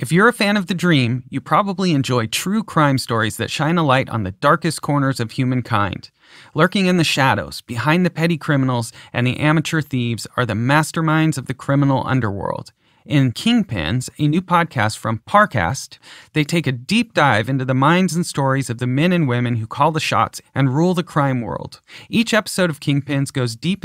If you're a fan of The Dream, you probably enjoy true crime stories that shine a light on the darkest corners of humankind. Lurking in the shadows, behind the petty criminals and the amateur thieves, are the masterminds of the criminal underworld. In Kingpins, a new podcast from Parcast, they take a deep dive into the minds and stories of the men and women who call the shots and rule the crime world. Each episode of Kingpins goes deep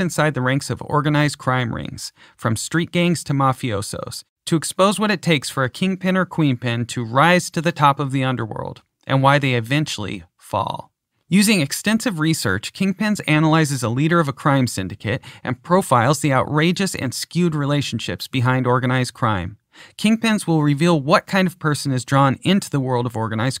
inside the ranks of organized crime rings, from street gangs to mafiosos, to expose what it takes for a kingpin or queenpin to rise to the top of the underworld and why they eventually fall. Using extensive research, Kingpins analyzes a leader of a crime syndicate and profiles the outrageous and skewed relationships behind organized crime. Kingpins will reveal what kind of person is drawn into the world of organized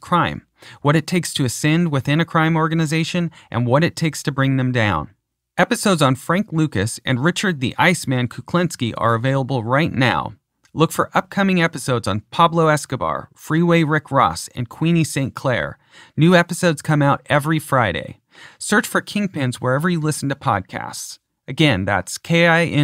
crime, what it takes to ascend within a crime organization, and what it takes to bring them down. Episodes on Frank Lucas and Richard the Iceman Kuklinski are available right now. Look for upcoming episodes on Pablo Escobar, Freeway Rick Ross, and Queenie St. Clair. New episodes come out every Friday. Search for Kingpins wherever you listen to podcasts. Again, that's K-I-N-G-P-I-N-S.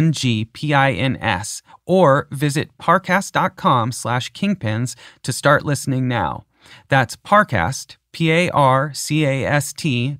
Or visit parcast.com slash kingpins to start listening now. That's Parcast, P-A-R-C-A-S-T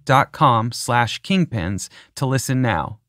dot com slash kingpins to listen now.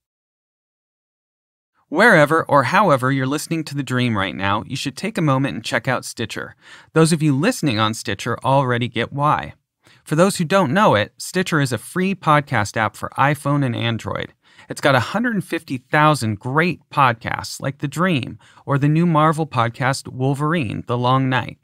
Wherever or however you're listening to The Dream right now, you should take a moment and check out Stitcher. Those of you listening on Stitcher already get why. For those who don't know it, Stitcher is a free podcast app for iPhone and Android. It's got 150,000 great podcasts like The Dream or the new Marvel podcast Wolverine The Long Night.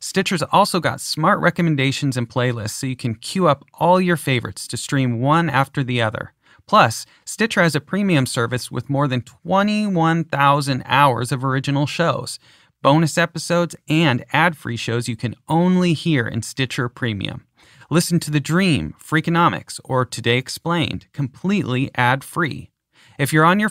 Stitcher's also got smart recommendations and playlists so you can queue up all your favorites to stream one after the other. Plus, Stitcher has a premium service with more than 21,000 hours of original shows, bonus episodes, and ad free shows you can only hear in Stitcher Premium. Listen to The Dream, Freakonomics, or Today Explained completely ad free. If you're on your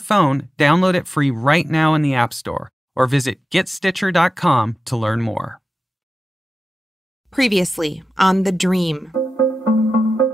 phone, download it free right now in the App Store or visit getstitcher.com to learn more. Previously on The Dream.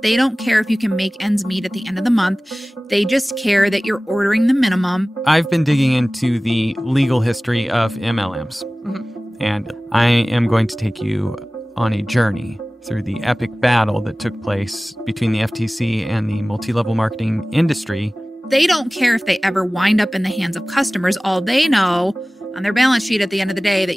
They don't care if you can make ends meet at the end of the month. They just care that you're ordering the minimum. I've been digging into the legal history of MLMs, mm-hmm. and I am going to take you on a journey through the epic battle that took place between the FTC and the multi level marketing industry. They don't care if they ever wind up in the hands of customers. All they know on their balance sheet at the end of the day that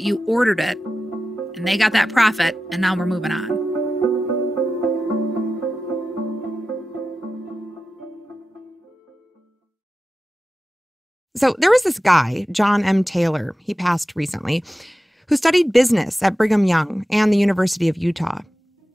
you ordered it and they got that profit, and now we're moving on. So there was this guy, Jon M. Taylor, he passed recently, who studied business at Brigham Young and the University of Utah.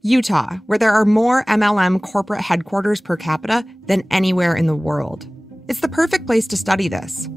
Utah, where there are more MLM corporate headquarters per capita than anywhere in the world. It's the perfect place to study this.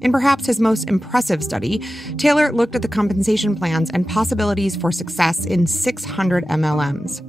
In perhaps his most impressive study, Taylor looked at the compensation plans and possibilities for success in 600 MLMs.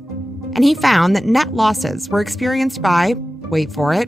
And he found that net losses were experienced by, wait for it,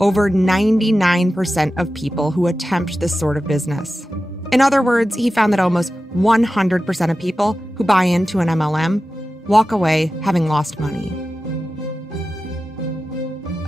over 99% of people who attempt this sort of business. In other words, he found that almost 100% of people who buy into an MLM walk away having lost money.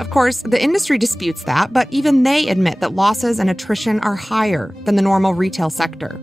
Of course, the industry disputes that, but even they admit that losses and attrition are higher than the normal retail sector.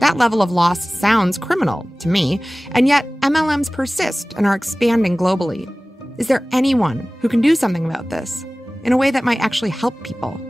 That level of loss sounds criminal to me, and yet MLMs persist and are expanding globally. Is there anyone who can do something about this? In a way that might actually help people.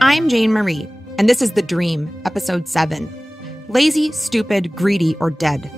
I'm Jane Marie, and this is The Dream, Episode 7 Lazy, Stupid, Greedy, or Dead.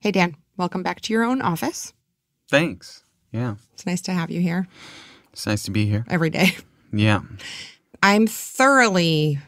Hey, Dan, welcome back to your own office. Thanks. Yeah. It's nice to have you here. It's nice to be here. Every day. Yeah. I'm thoroughly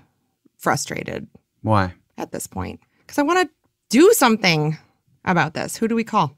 frustrated. Why? At this point, because I want to do something about this. Who do we call?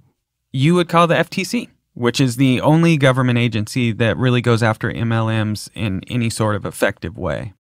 You would call the FTC, which is the only government agency that really goes after MLMs in any sort of effective way.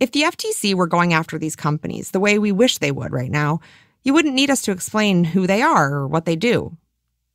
If the FTC were going after these companies the way we wish they would right now, you wouldn't need us to explain who they are or what they do.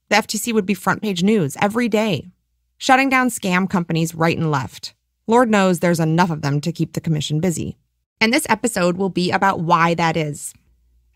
The FTC would be front page news every day, shutting down scam companies right and left. Lord knows there's enough of them to keep the commission busy. And this episode will be about why that is.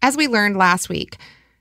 As we learned last week,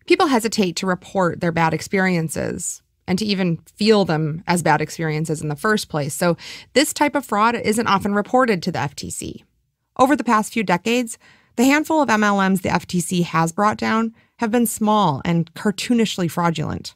People hesitate to report their bad experiences and to even feel them as bad experiences in the first place. So, this type of fraud isn't often reported to the FTC. Over the past few decades, the handful of MLMs the FTC has brought down have been small and cartoonishly fraudulent.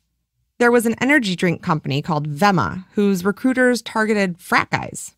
There was an energy drink company called Vemma whose recruiters targeted frat guys.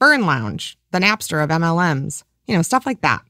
BurnLounge, the Napster of MLMs, you know, stuff like that.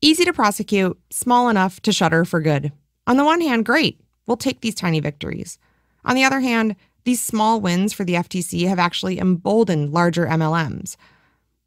Easy to prosecute, small enough to shutter for good. On the one hand, great, we'll take these tiny victories. On the other hand, these small wins for the FTC have actually emboldened larger MLMs.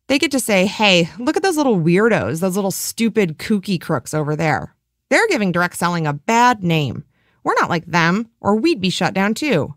They get to say, hey, look at those little weirdos, those little stupid kooky crooks over there. They're giving direct selling a bad name. We're not like them, or we'd be shut down too.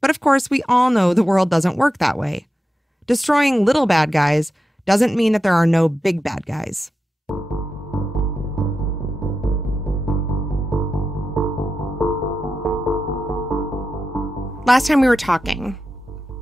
But of course, we all know the world doesn't work that way. Destroying little bad guys doesn't mean that there are no big bad guys. Last time we were talking,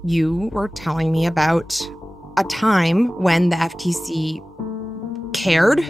you were telling me about a time when the FTC cared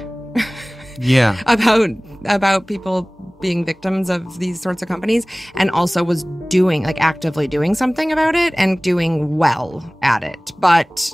Yeah. about about people being victims of these sorts of companies and also was doing like actively doing something about it and doing well at it. But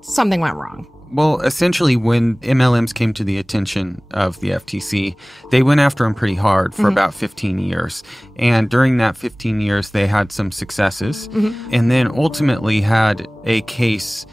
something went wrong. Well, essentially, when MLMs came to the attention of the FTC, they went after them pretty hard for mm-hmm. about 15 years. And during that 15 years, they had some successes. Mm-hmm. And then ultimately had a case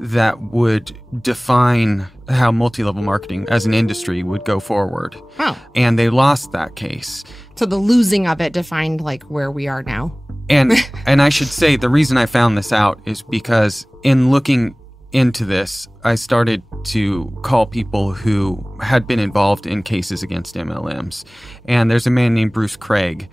that would define how multi level marketing as an industry would go forward. oh And they lost that case. so the losing of it defined like where we are now And and I should say the reason I found this out is because in looking into this, I started to call people who had been involved in cases against MLMs. And there's a man named Bruce Craig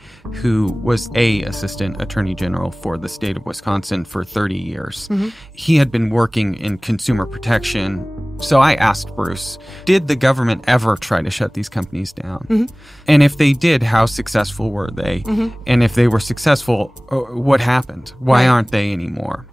who was a assistant attorney general for the state of Wisconsin for 30 years. Mm-hmm. He had been working in consumer protection. So I asked Bruce, did the government ever try to shut these companies down? Mm-hmm. And if they did, how successful were they? Mm-hmm. And if they were successful, uh, what happened? Why Right. aren't they anymore?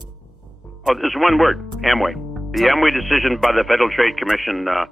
Oh, there's one word, Amway. The Amway decision by the Federal Trade Commission uh,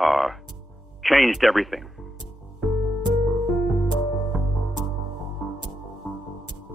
uh, changed everything.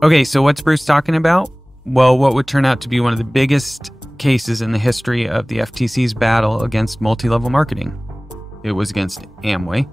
Okay, so what's Bruce talking about? Well, what would turn out to be one of the biggest cases in the history of the FTC's battle against multi level marketing. It was against Amway.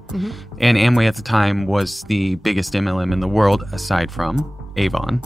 And Amway at the time was the biggest MLM in the world, aside from Avon.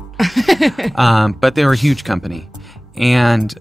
um, but they were a huge company. And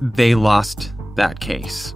they lost that case.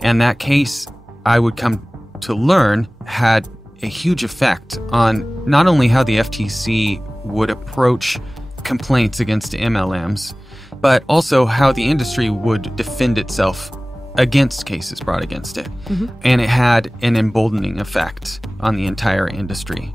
And that case, I would come to learn, had a huge effect on not only how the FTC would approach complaints against MLMs, but also how the industry would defend itself against cases brought against it. Mm-hmm. And it had an emboldening effect on the entire industry.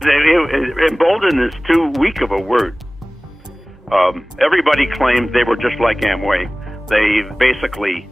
They- it- Emboldened is too weak of a word. Um, everybody claimed they were just like Amway. They basically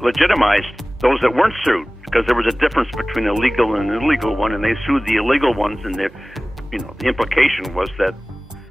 legitimized those that weren't sued because there was a difference between a legal and an illegal one, and they sued the illegal ones, and the, you know, the implication was that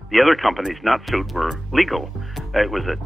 the other companies not sued were legal. It was a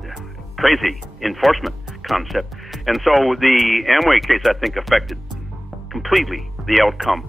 crazy enforcement concept, and so the Amway case, I think, affected completely the outcome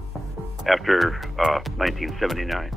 after uh, 1979.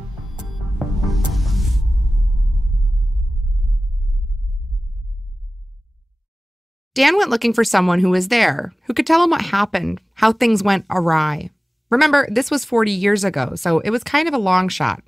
Dan went looking for someone who was there, who could tell him what happened, how things went awry. Remember, this was 40 years ago, so it was kind of a long shot.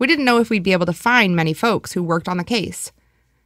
We didn't know if we'd be able to find many folks who worked on the case.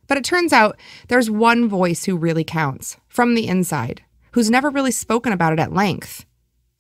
But it turns out there's one voice who really counts, from the inside, who's never really spoken about it at length.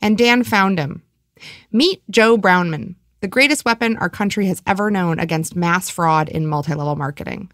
And Dan found him. Meet Joe Brownman, the greatest weapon our country has ever known against mass fraud in multi level marketing.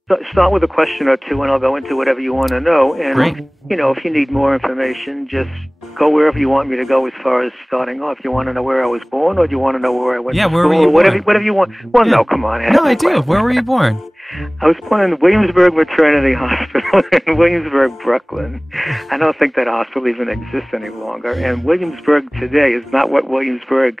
Start with a question or two, and I'll go into whatever you want to know. And Great. you know, if you need more information, just go wherever you want me to go as far as starting off. You want to know where I was born, or do you want to know where I went Yeah, to where were you whatever, born? whatever you want. Well, Yeah. no, come on. No, I do. Where were you born? I was born in Williamsburg Maternity Hospital in Williamsburg, Brooklyn. I don't think that hospital even exists any longer. And Williamsburg today is not what Williamsburg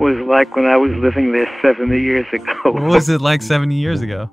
was like when I was living there 70 years ago. What was it like 70 years ago?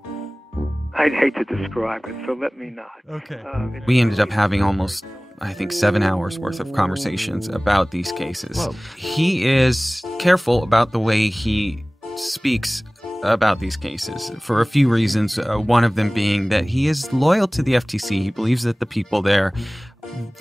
I'd hate to describe it, so let me not. Okay. Um, it's- We ended up having almost I think, seven hours worth of conversations about these cases. Whoa. He is careful about the way he speaks about these cases for a few reasons. Uh, one of them being that he is loyal to the FTC. He believes that the people there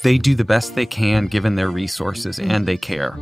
they do the best they can given their resources and they care.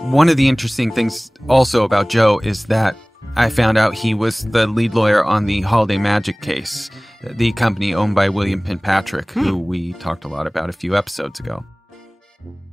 One of the interesting things also about Joe is that I found out he was the lead lawyer on the Holiday Magic case, the company owned by William Penn Patrick, who hmm. we talked a lot about a few episodes ago.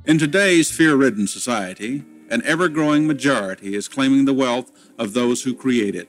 In today's fear ridden society, an ever growing majority is claiming the wealth of those who create it.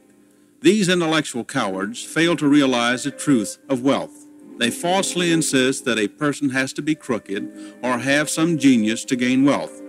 These intellectual cowards fail to realize the truth of wealth. They falsely insist that a person has to be crooked or have some genius to gain wealth.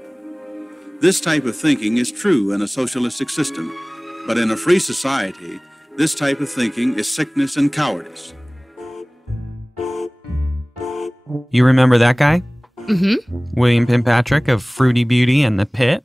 This type of thinking is true in a socialistic system, but in a free society, this type of thinking is sickness and cowardice. You remember that guy? Mm-hmm. William Penn Patrick of Fruity Beauty and the Pit?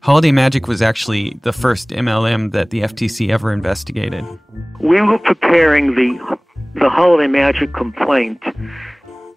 Holiday Magic was actually the first MLM that the FTC ever investigated. We were preparing the the holiday magic complaint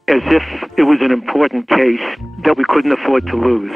as if it was an important case that we couldn't afford to lose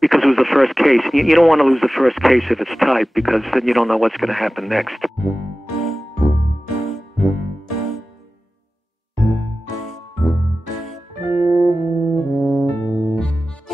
because it was the first case. You, you don't want to lose the first case if its type because then you don't know what's going to happen next.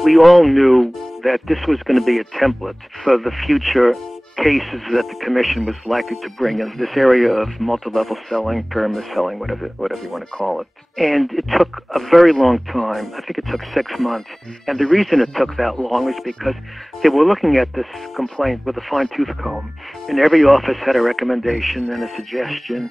We all knew that this was going to be a template for the future cases that the commission was likely to bring in this area of multi-level selling, pyramid selling, whatever whatever you want to call it. And it took a very long time. I think it took six months. And the reason it took that long is because they were looking at this complaint with a fine-tooth comb, and every office had a recommendation and a suggestion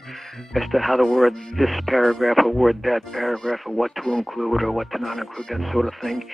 as to how to word this paragraph or word that paragraph or what to include or what to not include, that sort of thing.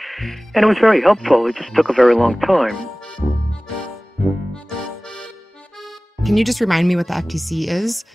And it was very helpful. It just took a very long time. Can you just remind me what the FTC is?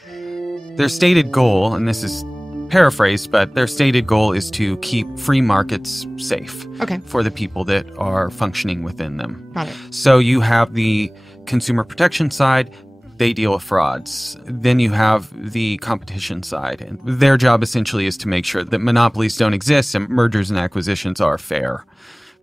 Their stated goal, and this is paraphrased, but their stated goal is to keep free markets safe Okay, for the people that are functioning within them. got it. So you have the consumer protection side, they deal with frauds. Then you have the competition side, and their job essentially is to make sure that monopolies don't exist and mergers and acquisitions are fair.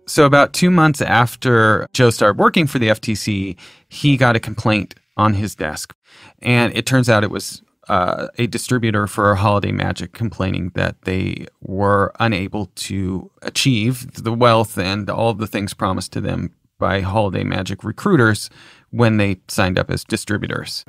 So, about two months after Joe started working for the FTC, he got a complaint on his desk. And it turns out it was uh, a distributor for Holiday Magic complaining that they were unable to achieve the wealth and all the things promised to them by Holiday Magic recruiters when they signed up as distributors.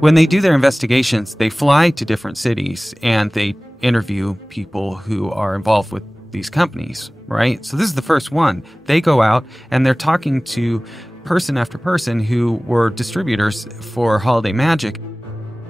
When they do their investigations, they fly to different cities and they interview people who are involved with these companies, right? So this is the first one. They go out and they're talking to person after person who were distributors for Holiday Magic.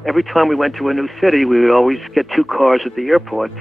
Every time we went to a new city, we would always get two cars at the airport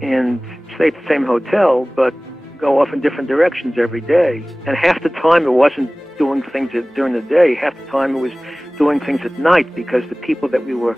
and stay at the same hotel, but go off in different directions every day. And half the time it wasn't doing things during the day, half the time it was doing things at night because the people that we were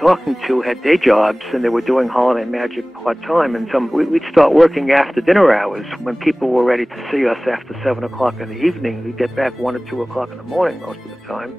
talking to had day jobs and they were doing holiday magic part time. And some we- we'd start working after dinner hours when people were ready to see us after seven o'clock in the evening. We'd get back one or two o'clock in the morning most of the time,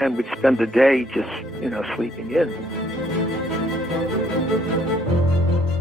and we'd spend the day just you know sleeping in.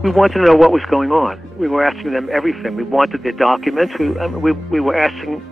We wanted to know what was going on. We were asking them everything. We wanted their documents. We, I mean, we, we were asking,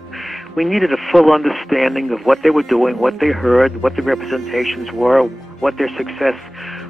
we needed a full understanding of what they were doing, what they heard, what the representations were, what their success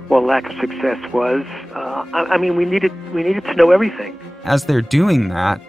or lack of success was. Uh, I, I mean, we needed, we needed to know everything. As they're doing that,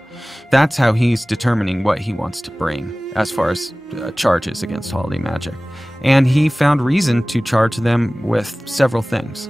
that's how he's determining what he wants to bring as far as uh, charges against Holiday Magic. And he found reason to charge them with several things.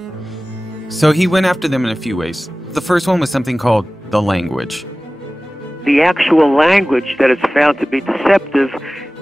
So he went after them in a few ways. The first one was something called the language. the actual language that is found to be deceptive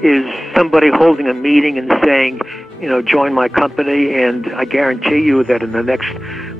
is somebody holding a meeting and saying, you know, join my company, and I guarantee you that in the next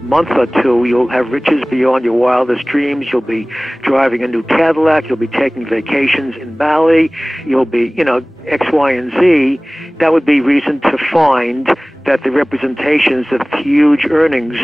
month or two, you'll have riches beyond your wildest dreams. You'll be driving a new Cadillac. You'll be taking vacations in Bali. You'll be, you know, X, Y, and Z. That would be reason to find that the representations of huge earnings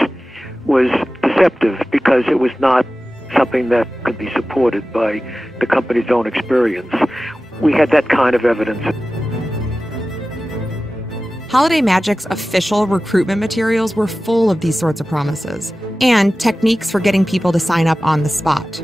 was deceptive because it was not something that could be supported by the company's own experience. We had that kind of evidence. Holiday Magic's official recruitment materials were full of these sorts of promises and techniques for getting people to sign up on the spot.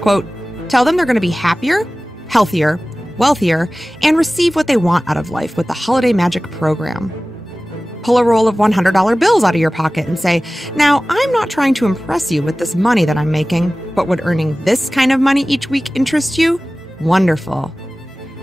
Quote, tell them they're going to be happier, healthier, wealthier, and receive what they want out of life with the Holiday Magic program. Pull a roll of $100 bills out of your pocket and say, Now, I'm not trying to impress you with this money that I'm making, but would earning this kind of money each week interest you? Wonderful.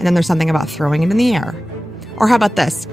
And then there's something about throwing it in the air. Or how about this?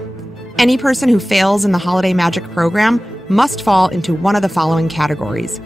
Any person who fails in the Holiday Magic program must fall into one of the following categories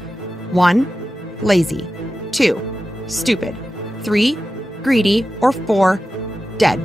1. Lazy. 2. Stupid. 3. Greedy. Or 4. Dead.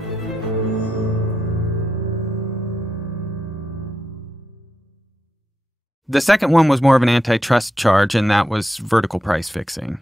The second one was more of an antitrust charge, and that was vertical price fixing.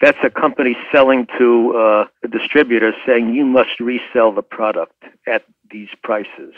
That's a company selling to uh, a distributor saying you must resell the product at these prices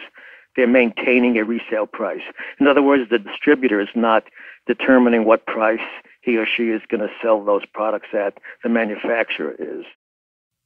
they're maintaining a resale price. In other words, the distributor is not determining what price he or she is going to sell those products at, the manufacturer is.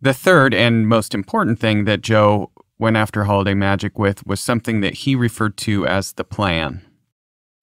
The third and most important thing that Joe went after Holiday Magic with was something that he referred to as the plan.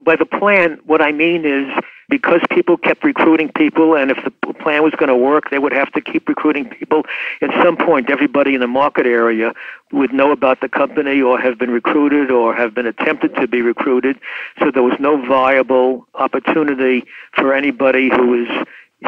By the plan, what I mean is because people kept recruiting people, and if the plan was going to work, they would have to keep recruiting people. At some point, everybody in the market area would know about the company or have been recruited or have been attempted to be recruited. So there was no viable opportunity for anybody who was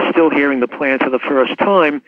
still hearing the plan for the first time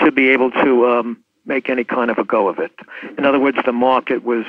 to be able to um, make any kind of a go of it. In other words, the market was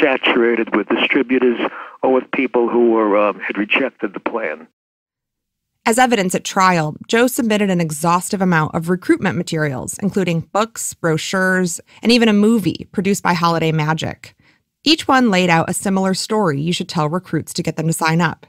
saturated with distributors or with people who were um, had rejected the plan. As evidence at trial, Joe submitted an exhaustive amount of recruitment materials, including books, brochures, and even a movie produced by Holiday Magic. Each one laid out a similar story you should tell recruits to get them to sign up.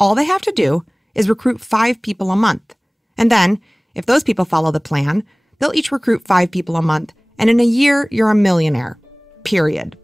All they have to do is recruit five people a month. And then, if those people follow the plan, they'll each recruit five people a month, and in a year, you're a millionaire. Period.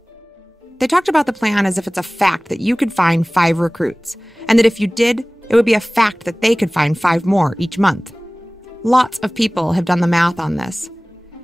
They talked about the plan as if it's a fact that you could find five recruits, and that if you did, it would be a fact that they could find five more each month. Lots of people have done the math on this.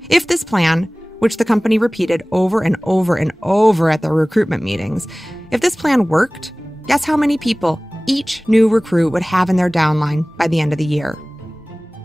If this plan, which the company repeated over and over and over at their recruitment meetings, if this plan worked, guess how many people each new recruit would have in their downline by the end of the year?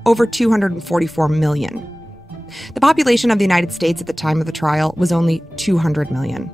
Over 244 million. The population of the United States at the time of the trial was only 200 million.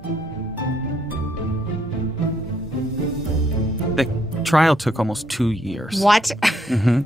Trial took almost two years. What? Mm-hmm.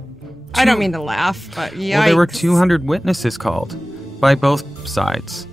I don't mean to laugh, but yeah. Well, there were 200 witnesses called by both sides.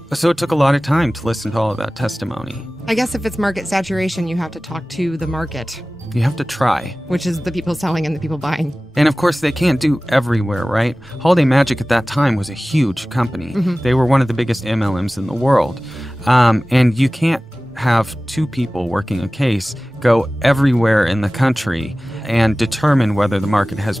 So it took a lot of time to listen to all of that testimony. I guess if it's market saturation, you have to talk to the market. You have to try. Which is the people selling and the people buying. And of course, they can't do everywhere, right? Holiday Magic at that time was a huge company. Mm-hmm. They were one of the biggest MLMs in the world. Um, and you can't have two people working a case go everywhere in the country and determine whether the market has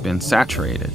been saturated.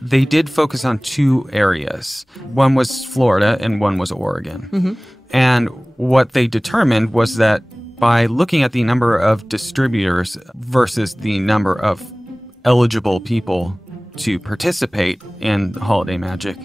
They did focus on two areas. One was Florida and one was Oregon. Mm-hmm. And what they determined was that by looking at the number of distributors versus the number of eligible people to participate in Holiday Magic,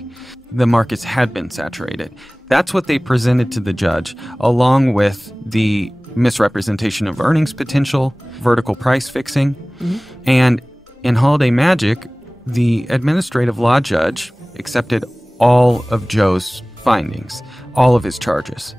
the markets had been saturated. That's what they presented to the judge, along with the misrepresentation of earnings potential, vertical price fixing, mm-hmm. and in Holiday Magic, the administrative law judge accepted all of Joe's findings, all of his charges.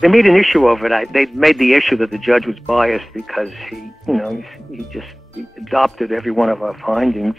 They made an issue of it. I, they made the issue that the judge was biased because he, you know, he just he adopted every one of our findings.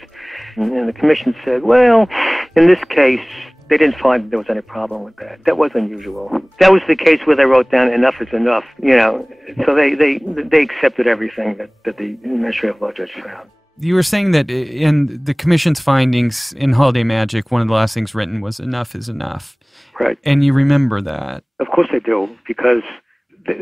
And, and the commission said, well, in this case, they didn't find there was any problem with that. That was unusual. That was the case where they wrote down enough is enough, you know. So they they they accepted everything that, that the administrative law judge found. You were saying that in the commission's findings in Holiday Magic, one of the last things written was enough is enough. Right. And you remember that. Of course I do, because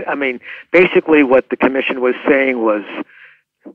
I mean, basically what the commission was saying was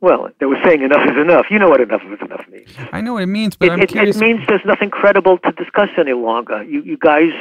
well, they were saying enough is enough. You know what enough is enough means. I know what it means, but it, I'm it, curious. It means there's nothing credible to discuss any longer. You, you guys,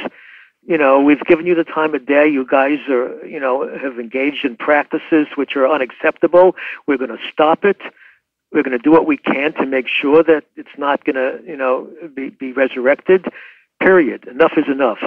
you know, we've given you the time of day. You guys are, you know, have engaged in practices which are unacceptable. We're going to stop it. We're going to do what we can to make sure that it's not going to, you know, be, be resurrected. Period. Enough is enough.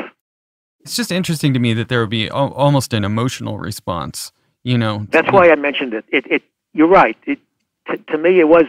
It's just interesting to me that there would be al- almost an emotional response. You know, That's why I mentioned it. It, it you're right. It, to, to me, it was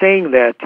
saying that.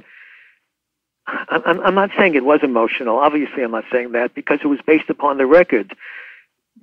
I'm, I'm- I'm not saying it was emotional. Obviously, I'm not saying that because it was based upon the record.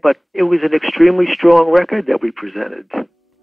But it was an extremely strong record that we presented.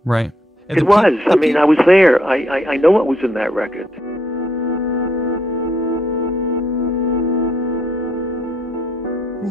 right? And It the pe- was. I mean, I was there. I, I, I know what was in that record.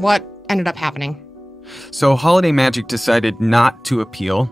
What ended up happening? So Holiday Magic decided not to appeal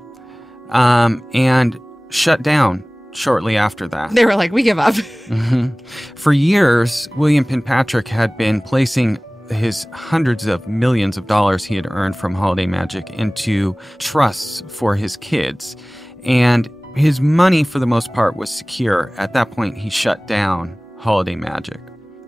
um, and shut down shortly after that. They were like, we give up. Mhm. For years, William Penn Patrick had been placing his hundreds of millions of dollars he had earned from Holiday Magic into trusts for his kids. And his money, for the most part, was secure. At that point, he shut down Holiday Magic.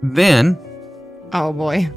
Then Oh boy.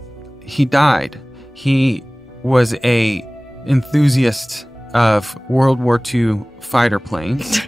he died. He was a enthusiast of World War II fighter planes.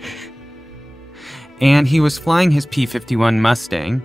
and he was flying his P-51 Mustang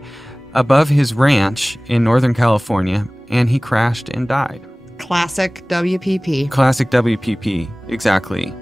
above his ranch in Northern California and he crashed and died. Classic WPP. Classic WPP, exactly.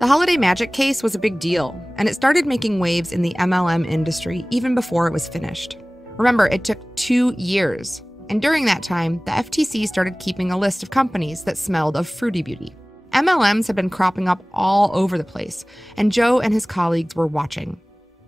The Holiday Magic case was a big deal, and it started making waves in the MLM industry even before it was finished. Remember, it took two years, and during that time, the FTC started keeping a list of companies that smelled of Fruity Beauty. MLMs had been cropping up all over the place, and Joe and his colleagues were watching.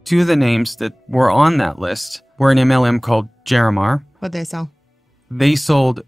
Two of the names that were on that list were an MLM called Ger-Ro-Mar. What'd they sell? They sold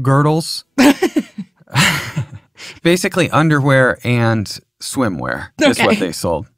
girdles, basically underwear and swimwear is what they sold.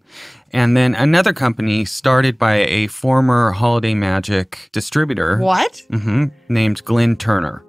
And then another company started by a former Holiday Magic distributor What? Mm mhm, named Glenn Turner.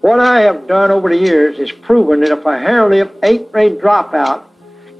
What I have done over the years is proven that if a hair-lip eighth grade dropout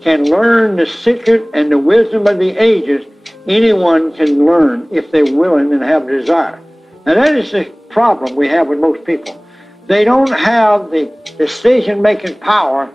can learn the secret and the wisdom of the ages, anyone can learn if they're willing and have desire. Now that is the problem we have with most people. They don't have the decision-making power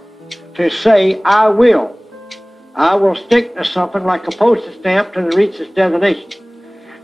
to say, I will. I will stick to something like a postage stamp till it reaches its destination.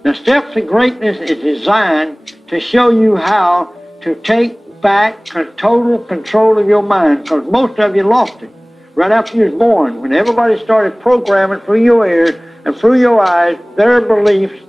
The Steps to Greatness is designed to show you how to take back con- total control of your mind because most of you lost it right after you was born when everybody started programming through your ears and through your eyes their beliefs,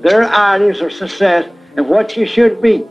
their ideas of success and what you should be.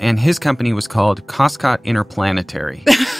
And his company was called Koscot Interplanetary.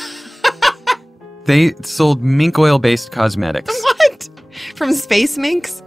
they sold mink oil based cosmetics. What? From Space Minx?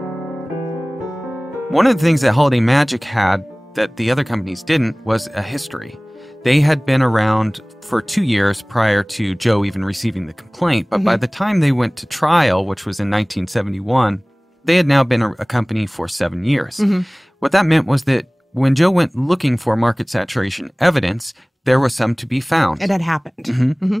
One of the things that Holiday Magic had that the other companies didn't was a history. They had been around for two years prior to Joe even receiving the complaint, but by mm-hmm. the time they went to trial, which was in 1971, they had now been a, a company for seven years. Mm-hmm. What that meant was that when Joe went looking for market saturation evidence, there was some to be found. It had happened. Mm-hmm.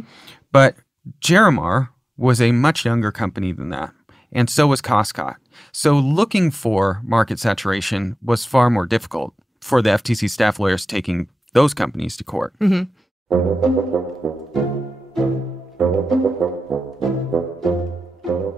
But Ger-Ro-Mar was a much younger company than that, and so was Koscot. So looking for market saturation was far more difficult for the FTC staff lawyers taking those companies to court.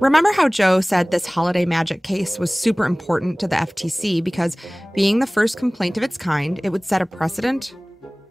Remember how Joe said this holiday magic case was super important to the FTC because being the first complaint of its kind, it would set a precedent?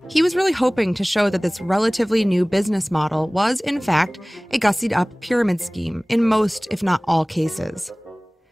He was really hoping to show that this relatively new business model was, in fact, a gussied up pyramid scheme in most, if not all, cases.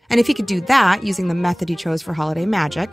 And if he could do that using the method he chose for holiday magic,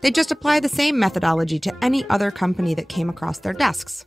they'd just apply the same methodology to any other company that came across their desks.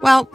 Well,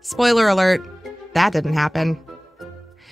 spoiler alert, that didn't happen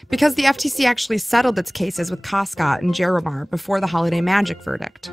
because the FTC actually settled its cases with Koscot and Ger-Ro-Mar before the holiday magic verdict.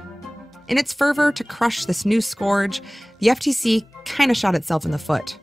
In its fervor to crush this new scourge, the FTC kind of shot itself in the foot.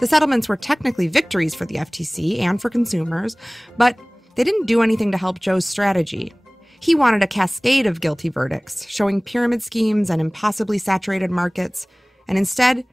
The settlements were technically victories for the FTC and for consumers, but they didn't do anything to help Joe's strategy. He wanted a cascade of guilty verdicts, showing pyramid schemes and impossibly saturated markets, and instead,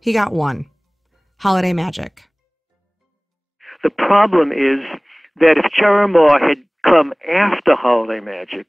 he got one holiday magic. The problem is that if Ger-Ro-Mar had come after Holiday Magic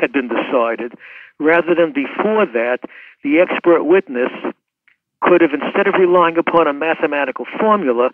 had been decided, rather than before that, the expert witness could have, instead of relying upon a mathematical formula,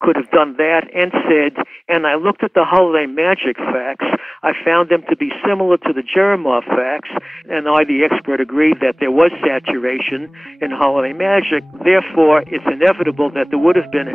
could have done that and said, and I looked at the holiday magic facts. I found them to be similar to the Jerimoff facts, and I, the expert, agreed that there was saturation in holiday magic. Therefore, it's inevitable that there would have been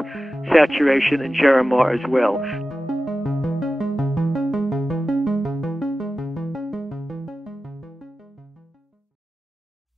saturation in Jerimoff as well.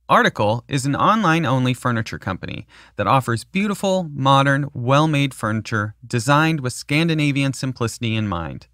Article is an online only furniture company that offers beautiful, modern, well made furniture designed with Scandinavian simplicity in mind.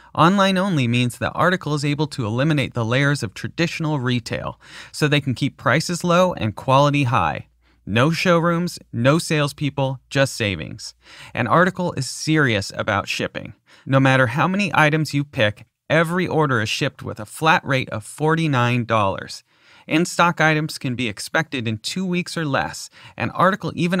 Online only means that Article is able to eliminate the layers of traditional retail so they can keep prices low and quality high. No showrooms, no salespeople, just savings. And Article is serious about shipping. No matter how many items you pick, every order is shipped with a flat rate of $49. In stock items can be expected in two weeks or less, and Article even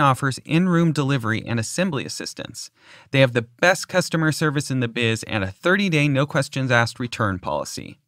offers in room delivery and assembly assistance. They have the best customer service in the biz and a 30 day no questions asked return policy.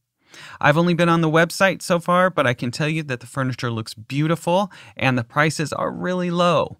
I've only been on the website so far, but I can tell you that the furniture looks beautiful and the prices are really low.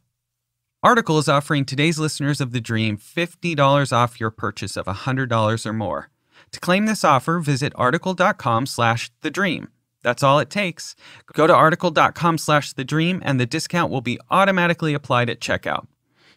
Article is offering today's listeners of The Dream $50 off your purchase of $100 or more. To claim this offer, visit article.com slash the dream. That's all it takes. Go to article.com slash the dream and the discount will be automatically applied at checkout.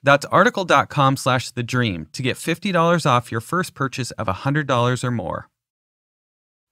That's article.com slash the dream to get $50 off your first purchase of $100 or more.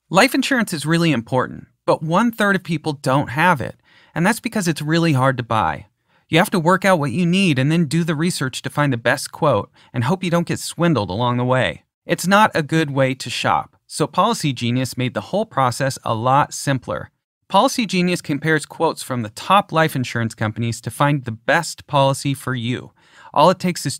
Life insurance is really important, but one third of people don't have it, and that's because it's really hard to buy. You have to work out what you need and then do the research to find the best quote and hope you don't get swindled along the way. It's not a good way to shop. So Policy Genius made the whole process a lot simpler. Policy Genius compares quotes from the top life insurance companies to find the best policy for you. All it takes is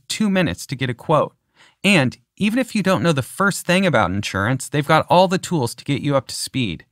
two minutes to get a quote. And even if you don't know the first thing about insurance, they've got all the tools to get you up to speed.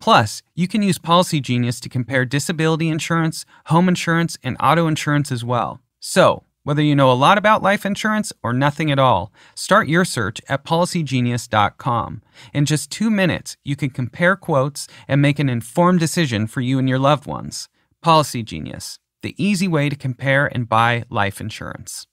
Plus, you can use Policy Genius to compare disability insurance, home insurance, and auto insurance as well. So, whether you know a lot about life insurance or nothing at all, start your search at policygenius.com. In just two minutes, you can compare quotes and make an informed decision for you and your loved ones. Policy Genius, the easy way to compare and buy life insurance.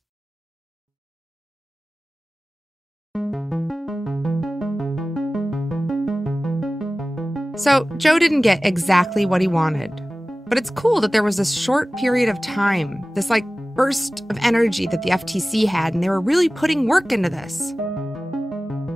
So, Joe didn't get exactly what he wanted. But it's cool that there was this short period of time, this like burst of energy that the FTC had, and they were really putting work into this.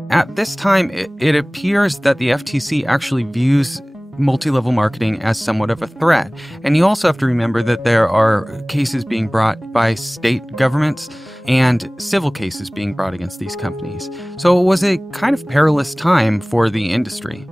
At this time, it, it appears that the FTC actually views multi level marketing as somewhat of a threat. And you also have to remember that there are cases being brought by state governments and civil cases being brought against these companies. So it was a kind of perilous time for the industry.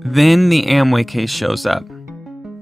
Then the Amway case shows up.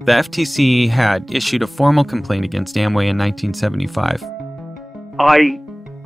The FTC had issued a formal complaint against Amway in 1975. I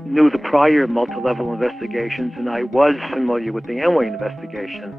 knew the prior multi level investigations and I was familiar with the Amway investigation.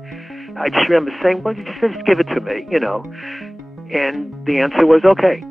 I just remember saying, well, just, just give it to me, you know. And the answer was okay.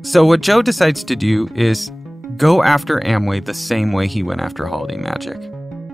So, what Joe decides to do is go after Amway the same way he went after Holiday Magic.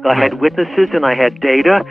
I had witnesses and I had data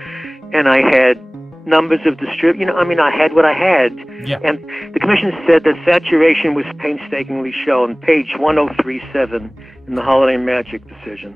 and I had numbers of distrib. You know, I mean, I had what I had, Yeah. and the commission said that saturation was painstakingly shown, page 1037 in the Holiday Magic decision.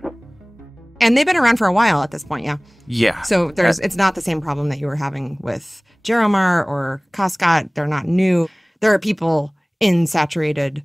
And they've been around for a while at this point, yeah. Yeah. So there's it's not the same problem that you were having with Ger-Ro-Mar or Koscot. They're not new. There are people in saturated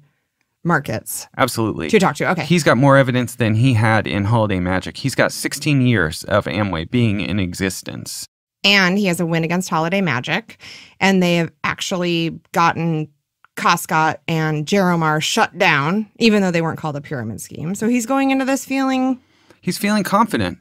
markets Absolutely. to talk to. Okay. He's got more evidence than he had in Holiday Magic. He's got 16 years of Amway being in existence. And he has a win against Holiday Magic, and they have actually gotten Koscot and Ger-Ro-Mar shut down, even though they weren't called a pyramid scheme. So he's going into this feeling He's feeling confident.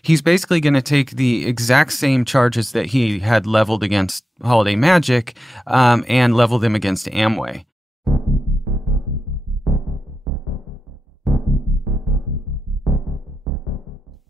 He's basically going to take the exact same charges that he had leveled against Holiday Magic um, and level them against Amway.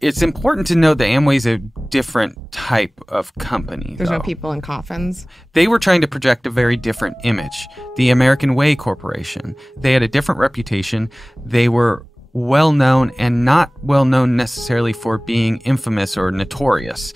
It's important to note that Amway's a different type of company. there's no people in coffins. They were trying to project a very different image. The American Way Corporation. They had a different reputation. They were well known and not well known necessarily for being infamous or notorious.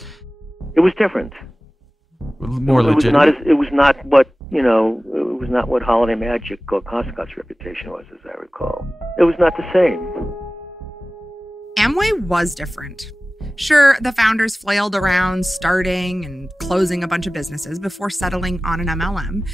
It was different. More it was legitimate. not. It was not what you know. It was not what Holiday Magic or Koscot's reputation was, as I recall. It was not the same. Amway was different. Sure, the founders flailed around starting and closing a bunch of businesses before settling on an MLM.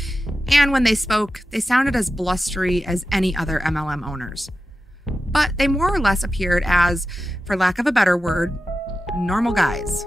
And when they spoke, they sounded as blustery as any other MLM owners. But they more or less appeared as, for lack of a better word, normal guys.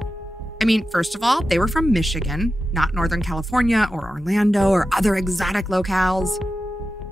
I mean, first of all, they were from Michigan, not Northern California or Orlando or other exotic locales.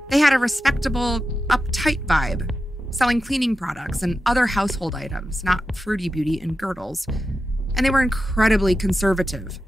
They had a respectable, uptight vibe, selling cleaning products and other household items, not fruity beauty and girdles. And they were incredibly conservative.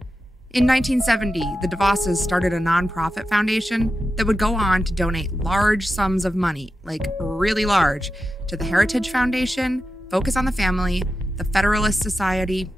In 1970, the DeVosses started a nonprofit foundation that would go on to donate large sums of money, like really large, to the Heritage Foundation, Focus on the Family, the Federalist Society.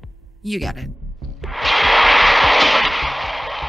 You get it.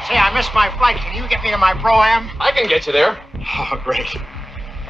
Say, I missed my flight. Can you get me to my pro-am? I can get you there. Oh, great.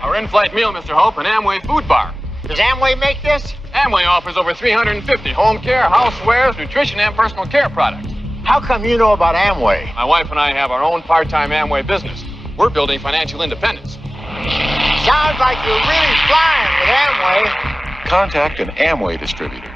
Our in-flight meal, Mr. Hope, an Amway food bar. Does Amway make this? Amway offers over 350 home care, housewares, nutrition, and personal care products. How come you know about Amway? My wife and I have our own part-time Amway business. We're building financial independence. Sounds like you're really flying with Amway. Contact an Amway distributor.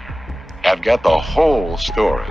I've got the whole story.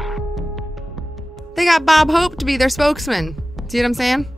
They got Bob Hope to be their spokesman. See what I'm saying?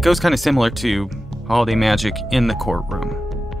It goes kind of similar to Holiday Magic in the courtroom.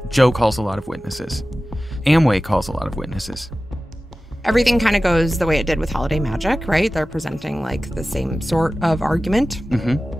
Joe calls a lot of witnesses. Amway calls a lot of witnesses. Everything kind of goes the way it did with Holiday Magic, right? They're presenting like the same sort of argument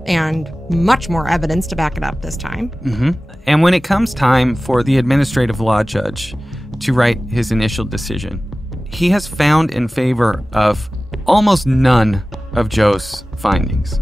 and much more evidence to back it up this time. hmm And when it comes time for the administrative law judge to write his initial decision, he has found in favor of almost none of Joe's findings.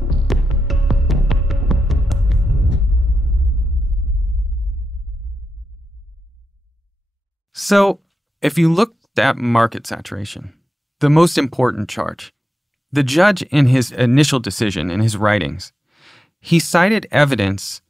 So, if you look at market saturation, the most important charge, the judge in his initial decision, in his writings, he cited evidence,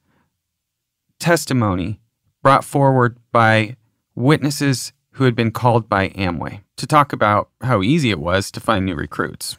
testimony brought forward by witnesses who had been called by Amway to talk about how easy it was to find new recruits.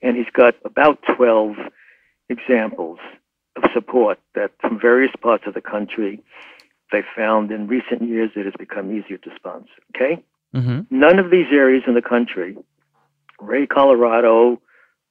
and he's got about 12 examples of support that from various parts of the country they found in recent years it has become easier to sponsor. Okay? Mm-hmm. None of these areas in the country, Wray, Colorado,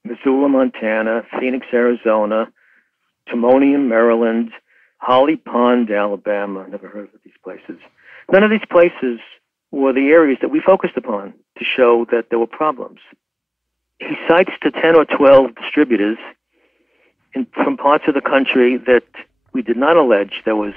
Missoula, Montana, Phoenix, Arizona, Timonium, Maryland, Holly Pond, Alabama, never heard of these places. None of these places were the areas that we focused upon to show that there were problems he cites to 10 or 12 distributors in, from parts of the country that we did not allege there was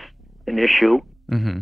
an issue. Mm-hmm.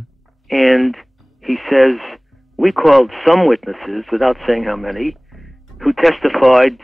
And he says, we called some witnesses, without saying how many, who testified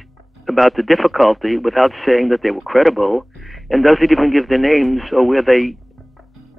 about the difficulty without saying that they were credible, and doesn't even give their names or where they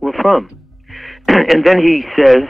were from. and then he says,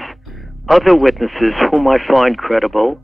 other witnesses whom I find credible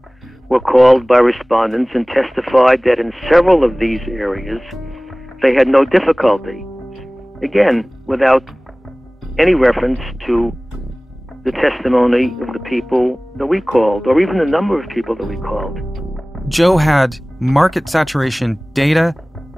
were called by respondents and testified that in several of these areas they had no difficulty. Again, without any reference to the testimony of the people that we called, or even the number of people that we called. Joe had market saturation data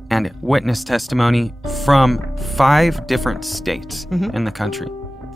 and witness testimony from five different states mm-hmm. in the country.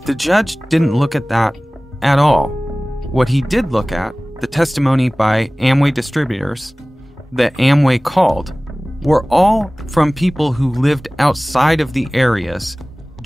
The judge didn't look at that at all. What he did look at, the testimony by Amway distributors that Amway called, were all from people who lived outside of the areas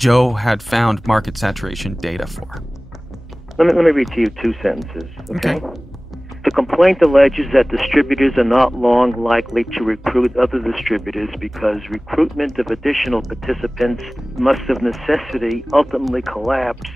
Joe had found market saturation data for. Let me, let me read to you two sentences, okay? The complaint alleges that distributors are not long likely to recruit other distributors because recruitment of additional participants must of necessity ultimately collapse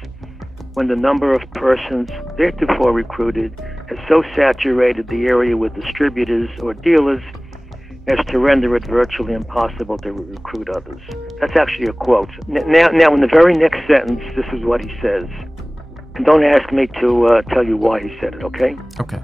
when the number of persons theretofore recruited has so saturated the area with distributors or dealers as to render it virtually impossible to recruit others. That's actually a quote. Now, now, in the very next sentence, this is what he says. And don't ask me to uh, tell you why he said it, okay? Okay.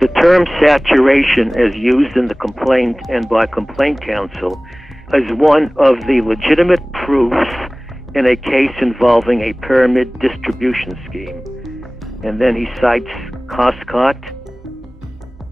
The term saturation, as used in the complaint and by complaint counsel, is one of the legitimate proofs in a case involving a pyramid distribution scheme. And then he cites Koscot,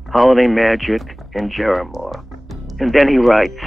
Holiday Magic, and Ger-Ro-Mar. And then he writes,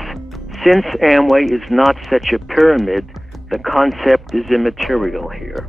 since Amway is not such a pyramid, the concept is immaterial here.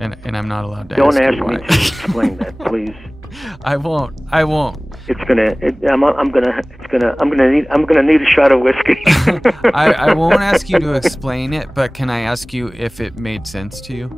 And and I'm not allowed to Don't ask, ask me to explain that, please. I won't. I won't. It's gonna. It, I'm, I'm gonna. It's gonna. I'm gonna need. I'm gonna need a shot of whiskey. I, I won't ask you to explain it, but can I ask you if it made sense to you?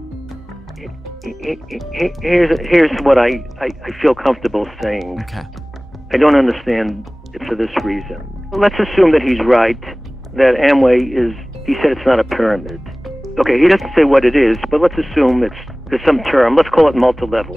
He- he- Here's here's what I, I, I feel comfortable saying. Okay. I don't understand for this reason. Let's assume that he's right. That Amway is. He said it's not a pyramid. Okay, he doesn't say what it is, but let's assume it's there's some term. Let's call it multi-level.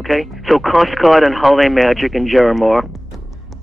Okay, so Koscot and Holiday Magic and Ger-Ro-Mar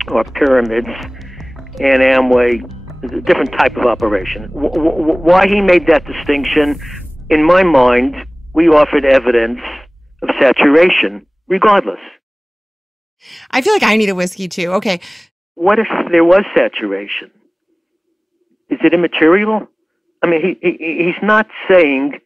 are pyramids, and Amway is a different type of operation. Why he made that distinction, in my mind, we offered evidence of saturation, regardless. I feel like I need a whiskey too. Okay. What if there was saturation? Is it immaterial? I mean, he, he he's not saying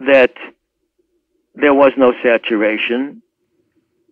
that there was no saturation.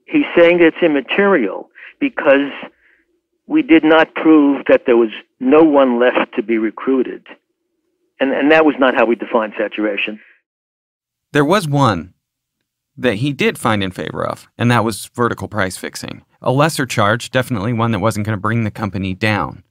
He's saying it's immaterial because we did not prove that there was no one left to be recruited. And, and that was not how we defined saturation. There was one that he did find in favor of, and that was vertical price fixing. A lesser charge, definitely one that wasn't going to bring the company down.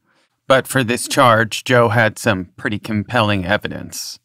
But for this charge, Joe had some pretty compelling evidence.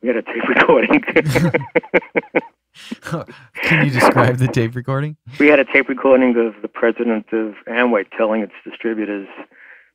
We had a tape recording. Can you describe the tape recording? we had a tape recording of the president of Amway telling its distributors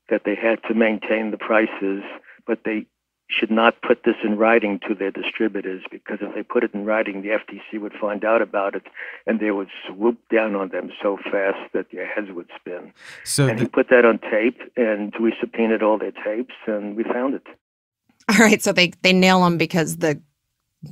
that they had to maintain the prices, but they should not put this in writing to their distributors because if they put it in writing, the FTC would find out about it and they would swoop down on them so fast that their heads would spin. So and he put that on tape, and we subpoenaed all their tapes, and we found it. All right. So they they nail him because the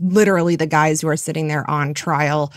literally the guys who are sitting there on trial,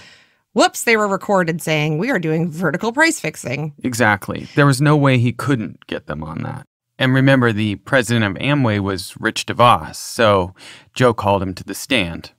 whoops, they were recorded saying we are doing vertical price fixing. exactly. There was no way he couldn't get them on that. And remember, the president of Amway was Rich DeVos, so Joe called him to the stand.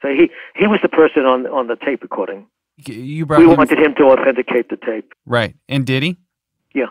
So he, he was the person on on the tape recording. You brought We him, wanted him to authenticate the tape. right? And did he? Yeah.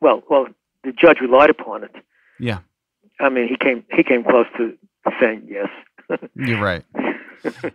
Well, well, the judge relied upon it. Yeah, I mean, he came he came close to saying yes. you're right.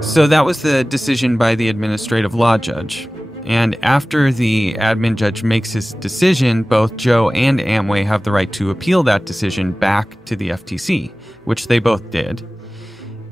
So that was the decision by the administrative law judge. And after the admin judge makes his decision, both Joe and Amway have the right to appeal that decision back to the FTC, which they both did.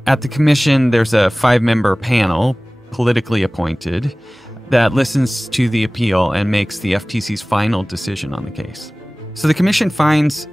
At the commission, there's a five member panel, politically appointed, that listens to the appeal and makes the FTC's final decision on the case. So the commission finds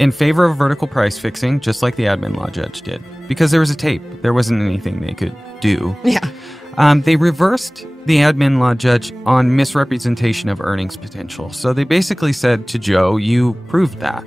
in favor of vertical price fixing, just like the admin law judge did, because there was a tape. There wasn't anything they could do. Yeah. Um, they reversed the admin law judge on misrepresentation of earnings potential. So they basically said to Joe, You proved that.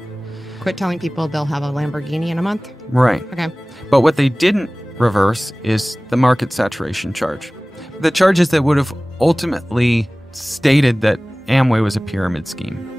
Quit telling people they'll have a Lamborghini in a month. Right. Okay. But what they didn't reverse is the market saturation charge. The charges that would have ultimately stated that Amway was a pyramid scheme.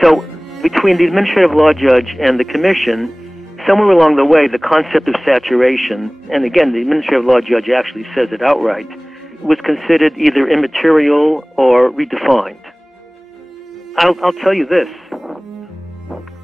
So between the administrative law judge and the commission, somewhere along the way, the concept of saturation, and again, the administrative law judge actually says it outright, was considered either immaterial or redefined. I'll, I'll tell you this.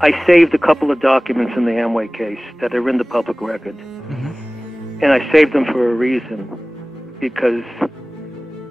I saved a couple of documents in the Amway case that are in the public record. Mm-hmm. And I saved them for a reason, because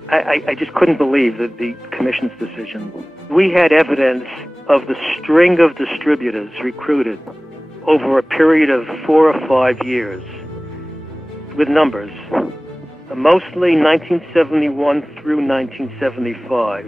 I, I, I just couldn't believe that the commission's decision. We had evidence of the string of distributors recruited over a period of four or five years with numbers, uh, mostly 1971 through 1975.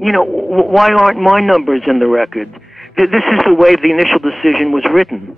You know, why aren't my numbers in the record? This is the way the initial decision was written.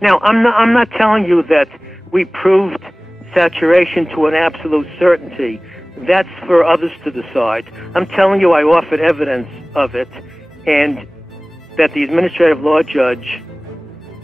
Now, I'm not, I'm not telling you that we proved saturation to an absolute certainty. That's for others to decide. I'm telling you I offered evidence of it and that the administrative law judge,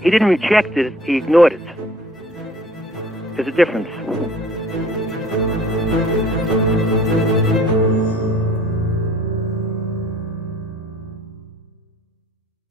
he didn't reject it, he ignored it. There's a difference.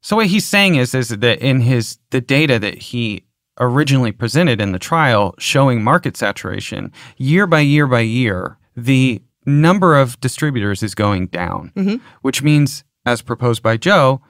So what he's saying is is that in his the data that he originally presented in the trial showing market saturation, year by year by year, the number of distributors is going down, Mhm. which means, as proposed by Joe,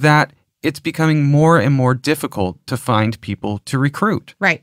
that it's becoming more and more difficult to find people to recruit Right.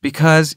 because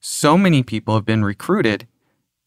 so many people have been recruited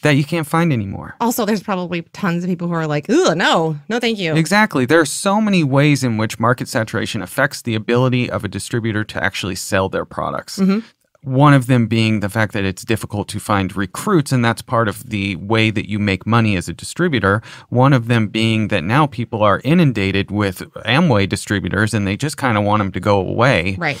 that you can't find anymore. Also, there's probably tons of people who are like, "Ooh, no, no, thank you." Exactly. There are so many ways in which market saturation affects the ability of a distributor to actually sell their products. Mhm. One of them being the fact that it's difficult to find recruits, and that's part of the way that you make money as a distributor. One of them being that now people are inundated with Amway distributors and they just kind of want them to go away. Right.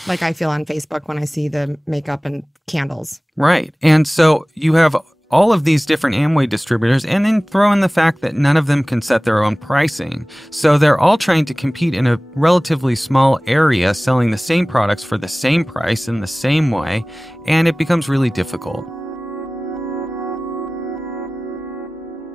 Like I feel on Facebook when I see the makeup and candles. Right. And so you have all of these different Amway distributors, and then throw in the fact that none of them can set their own pricing. So they're all trying to compete in a relatively small area, selling the same products for the same price in the same way, and it becomes really difficult.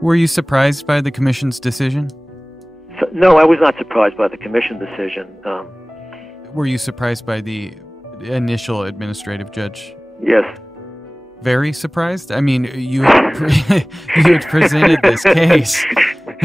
Were you surprised by the Commission's decision? So, no, I was not surprised by the commission decision. Um, Were you surprised by the initial administrative judge? yes. Very surprised? I mean, you had, pre- you had presented this case.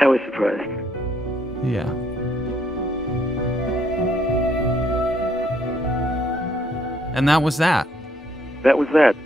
I was surprised. Yeah. And that was that. That was that.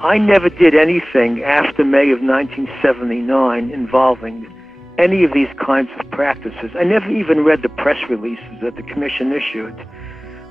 I never did anything after May of 1979 involving any of these kinds of practices. I never even read the press releases that the commission issued.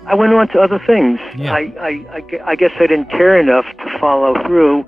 I went on to other things. Yeah. I, I, I, I guess I didn't care enough to follow through,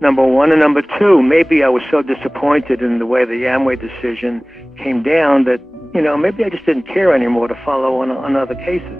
number one. And number two, maybe I was so disappointed in the way the Amway decision came down that, you know, maybe I just didn't care anymore to follow on, on other cases.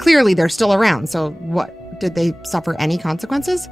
Clearly, they're still around. So, what? Did they suffer any consequences?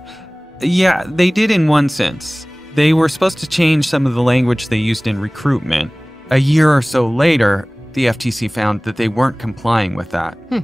Yeah, they did in one sense. They were supposed to change some of the language they used in recruitment. A year or so later, the FTC found that they weren't complying with that Hmm.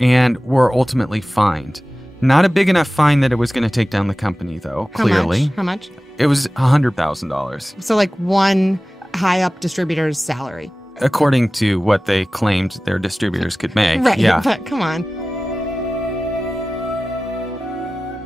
and were ultimately fined. Not a big enough fine that it was going to take down the company, though, How clearly. much? How much? It was $100,000, So, like one high up distributor's salary. according to what they claimed their distributors could make. Right. Yeah. But come on.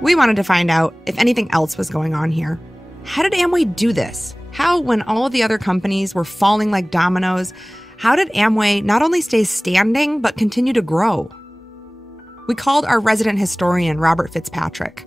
We wanted to find out if anything else was going on here. How did Amway do this? How, when all of the other companies were falling like dominoes, how did Amway not only stay standing, but continue to grow? We called our resident historian, Robert Fitzpatrick.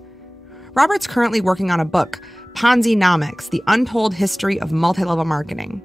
Robert's currently working on a book, Ponzi-nomics, The Untold History of Multi-Level Marketing.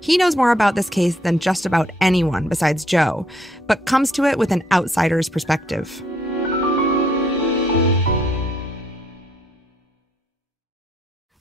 He knows more about this case than just about anyone besides Joe, but comes to it with an outsider's perspective.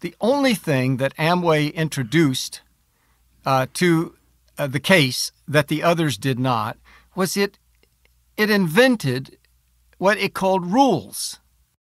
The only thing that Amway introduced uh, to uh, the case that the others did not was it it invented what it called rules.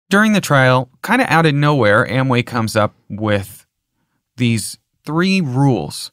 During the trial, kind of out of nowhere, Amway comes up with these three rules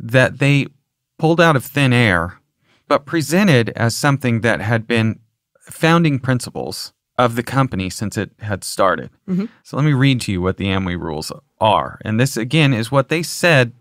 that they pulled out of thin air, but presented as something that had been founding principles of the company since it had started. Mhm. So let me read to you what the Amway rules are. And this, again, is what they said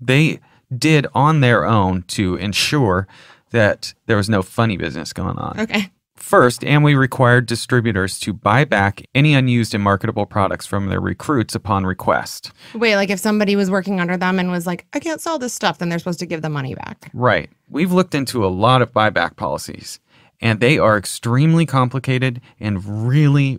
they did on their own to ensure that there was no funny business going on. Okay. First, Amway required distributors to buy back any unused and marketable products from their recruits upon request. Wait, like if somebody was working under them and was like, I can't sell this stuff, then they're supposed to give the money back. Right. We've looked into a lot of buyback policies, and they are extremely complicated and really,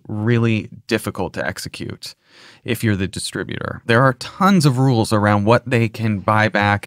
really difficult to execute if you're the distributor. There are tons of rules around what they can buy back.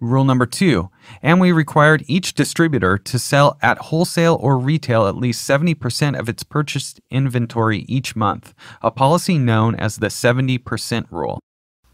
Rule number two Amway required each distributor to sell at wholesale or retail at least 70% of its purchased inventory each month, a policy known as the 70% rule.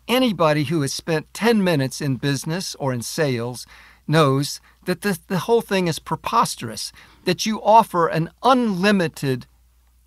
Anybody who has spent 10 minutes in business or in sales knows that the, the whole thing is preposterous, that you offer an unlimited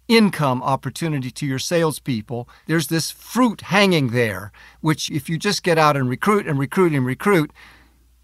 income opportunity to your salespeople. There's this fruit hanging there, which if you just get out and recruit and recruit and recruit,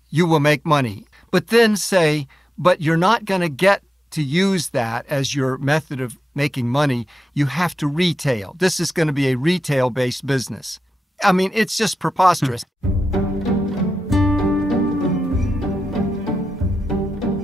you will make money. But then say, but you're not going to get to use that as your method of making money. You have to retail. This is going to be a retail based business. I mean, it's just preposterous. Hmm.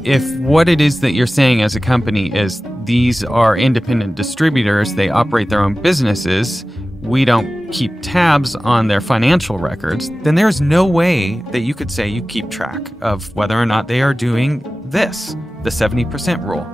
If what it is that you're saying as a company is these are independent distributors, they operate their own businesses, we don't keep tabs on their financial records, then there's no way that you could say you keep track of whether or not they are doing this, the 70% rule.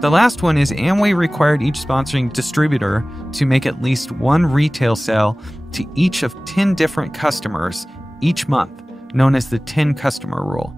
The last one is Amway required each sponsoring distributor to make at least one retail sale to each of 10 different customers each month, known as the 10 customer rule.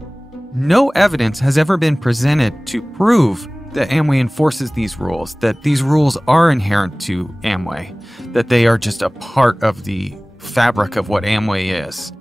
No evidence has ever been presented to prove that Amway enforces these rules, that these rules are inherent to Amway, that they are just a part of the fabric of what Amway is.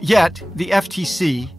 Yet, the FTC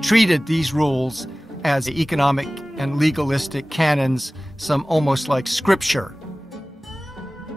treated these rules as economic and legalistic canons, some almost like scripture.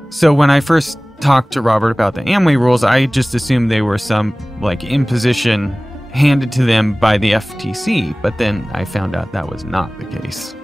So when I first talked to Robert about the Amway rules, I just assumed they were some like imposition handed to them by the FTC, but then I found out that was not the case.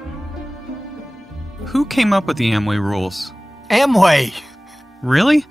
Who came up with the Amway rules? Amway! Really?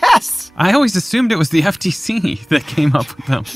Yes! I always assumed it was the FTC that came up with them.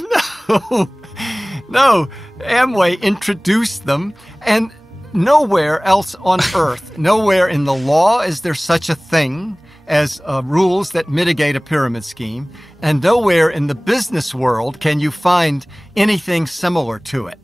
No! No, Amway introduced them, and nowhere else on earth, nowhere in the law is there such a thing as uh, rules that mitigate a pyramid scheme, and nowhere in the business world can you find anything similar to it.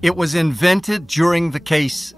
It was invented during the case,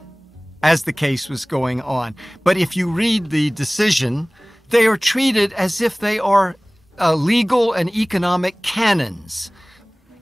as the case was going on. But if you read the decision, they are treated as if they are uh, legal and economic canons.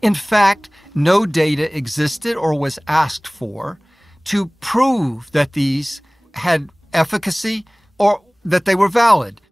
In fact, no data existed or was asked for to prove that these had efficacy or that they were valid.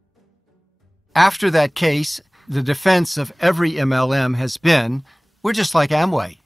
After that case, the defense of every MLM has been we're just like Amway.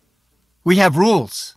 We have rules.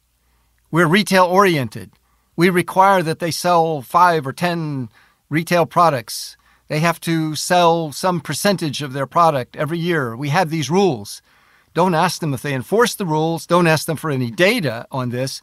We're retail oriented. We require that they sell five or 10 retail products. They have to sell some percentage of their product every year. We have these rules. Don't ask them if they enforce the rules. Don't ask them for any data on this.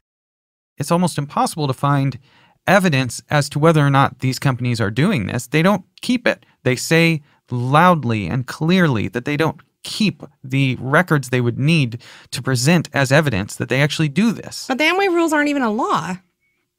It's almost impossible to find evidence as to whether or not these companies are doing this. They don't keep it. They say loudly and clearly that they don't keep the records they would need to present as evidence that they actually do this. But the Amway rules aren't even a law.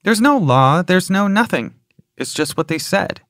There's no law, there's no nothing. It's just what they said.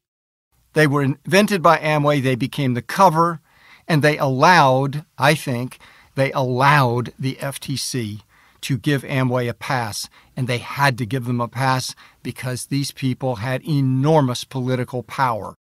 They were invented by Amway, they became the cover, and they allowed, I think, they allowed the FTC to give Amway a pass, and they had to give them a pass because these people had enormous political power.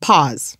Pause.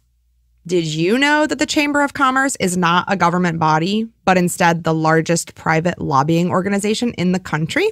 Did you know that the Chamber of Commerce is not a government body, but instead the largest private lobbying organization in the country?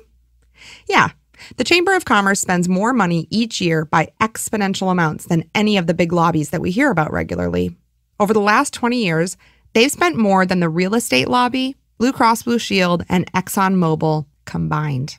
Yeah, the Chamber of Commerce spends more money each year by exponential amounts than any of the big lobbies that we hear about regularly. Over the last 20 years, they've spent more than the real estate lobby, Blue Cross Blue Shield, and ExxonMobil combined.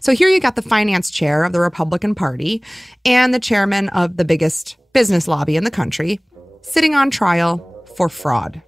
So here you got the finance chair of the Republican Party and the chairman of the biggest business lobby in the country sitting on trial for fraud.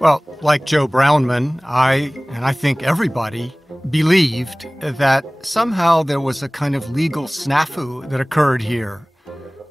Well, like Joe Brownman, I, and I think everybody, believed that somehow there was a kind of legal snafu that occurred here,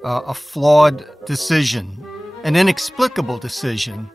uh, a flawed decision, an inexplicable decision.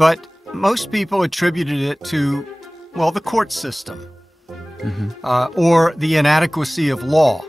But most people attributed it to, well, the court system mm-hmm. uh, or the inadequacy of law.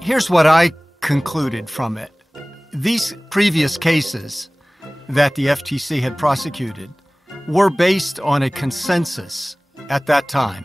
Here's what I concluded from it these previous cases that the FTC had prosecuted were based on a consensus at that time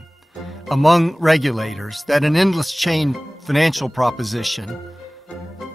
among regulators that an endless chain financial proposition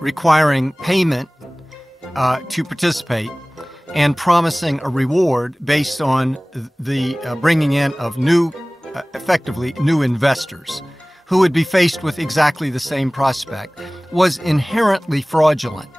requiring payment uh, to participate and promising a reward based on the uh, bringing in of new, uh, effectively, new investors who would be faced with exactly the same prospect was inherently fraudulent.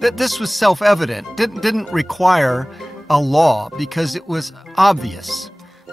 That this was self evident, didn't, didn't require a law because it was obvious.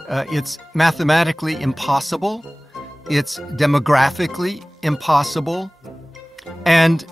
Uh, it's mathematically impossible, it's demographically impossible, and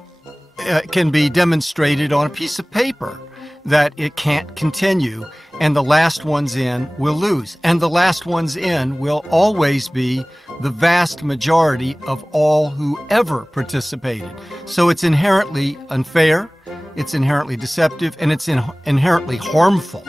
uh, can be demonstrated on a piece of paper that it can't continue, and the last ones in will lose. And the last ones in will always be the vast majority of all who ever participated. So it's inherently unfair, it's inherently deceptive, and it's in- inherently harmful.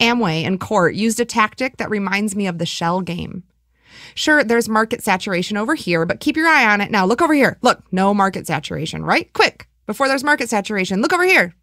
Amway and Court used a tactic that reminds me of the shell game. Sure, there's market saturation over here, but keep your eye on it. Now, look over here. Look, no market saturation, right? Quick, before there's market saturation, look over here.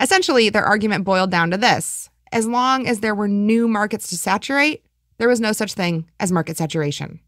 Essentially, their argument boiled down to this as long as there were new markets to saturate, there was no such thing as market saturation.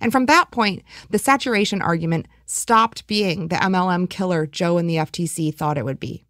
And from that point, the saturation argument stopped being the MLM killer Joe and the FTC thought it would be.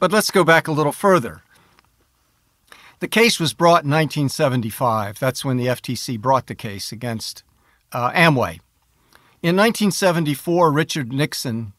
But let's go back a little further. The case was brought in 1975. That's when the FTC brought the case against uh, Amway. In 1974, Richard Nixon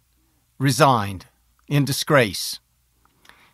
resigned in disgrace.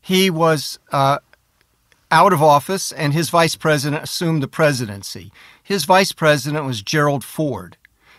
He was uh, out of office, and his vice president assumed the presidency. His vice president was Gerald Ford.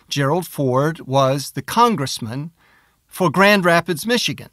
Gerald Ford was the congressman for Grand Rapids, Michigan.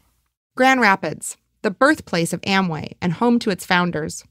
Grand Rapids, the birthplace of Amway and home to its founders.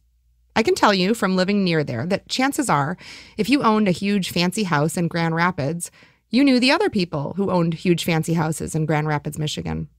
I can tell you from living near there that chances are, if you owned a huge fancy house in Grand Rapids, you knew the other people who owned huge fancy houses in Grand Rapids, Michigan.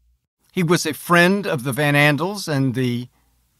He was a friend of the Van Andels and the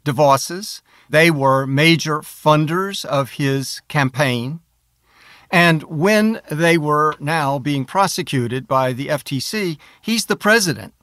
DeVosses. They were major funders of his campaign. And when they were now being prosecuted by the FTC, he's the president.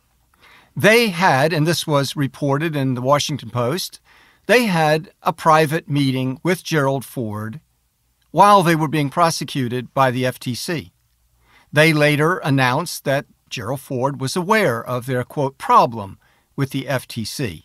They had, and this was reported in the Washington Post, they had a private meeting with Gerald Ford while they were being prosecuted by the FTC. They later announced that Gerald Ford was aware of their quote problem with the FTC.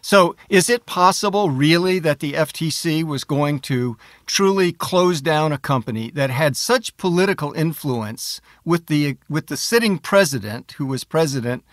So, is it possible really that the FTC was going to truly close down a company that had such political influence with the with the sitting president, who was president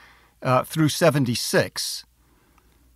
uh, through '76,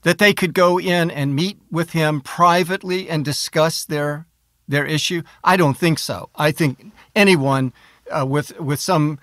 that they could go in and meet with him privately and discuss their their issue? I don't think so. I think anyone uh, with with some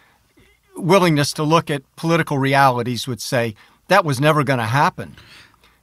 willingness to look at political realities would say that was never going to happen.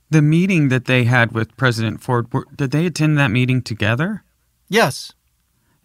The meeting that they had with President Ford, did they attend that meeting together? Yes.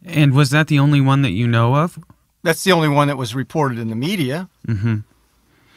And was that the only one that you know of? That's the only one that was reported in the media. Mm-hmm.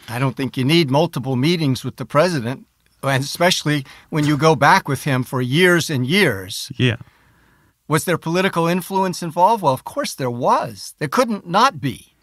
I don't think you need multiple meetings with the president, and especially when you go back with him for years and years. Yeah. Was there political influence involved? Well, of course there was. There couldn't not be.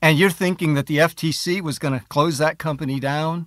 And you're thinking that the FTC was going to close that company down?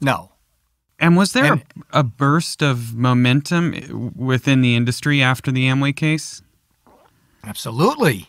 No. And was there and, a, a, burst of momentum eh, within the industry after the Amway case? Absolutely.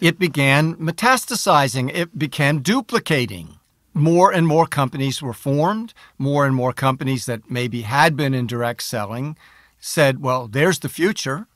It began metastasizing, it began duplicating. More and more companies were formed. More and more companies that maybe had been in direct selling said, well, there's the future,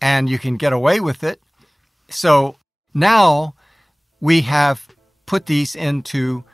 and you can get away with it. So now we have put these into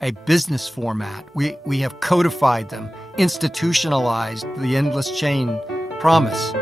a business format. We, we have codified them, institutionalized the endless chain promise.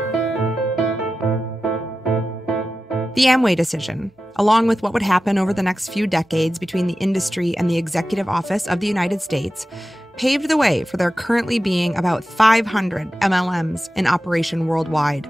The Amway decision, along with what would happen over the next few decades between the industry and the executive office of the United States, paved the way for there currently being about 500 MLMs in operation worldwide.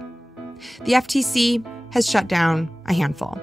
The FTC has shut down a handful.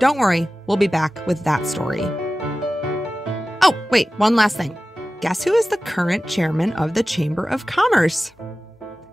Don't worry, we'll be back with that story. Oh, wait, one last thing. Guess who is the current chairman of the Chamber of Commerce?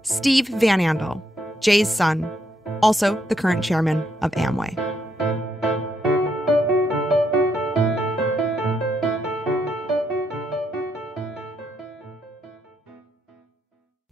Steve Van Andel, Jay's son, also the current chairman of Amway.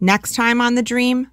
Next time on The Dream.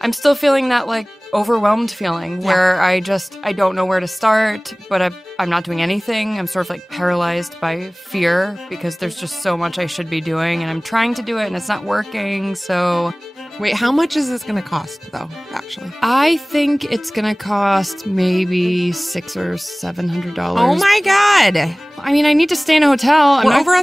I'm still feeling that like overwhelmed feeling yeah. where I just I don't know where to start, but I, I'm not doing anything. I'm sort of like paralyzed by fear because there's just so much I should be doing, and I'm trying to do it and it's not working. So, wait, how much is this going to cost though? Actually, I think it's going to cost maybe six or seven hundred dollars. Oh my god! I mean, I need to stay in a hotel. I'm we're not... over a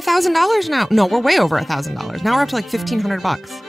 thousand dollars now. No, we're way over a thousand dollars. Now we're up to like fifteen hundred bucks.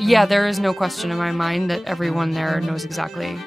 Yeah, there is no question in my mind that everyone there knows exactly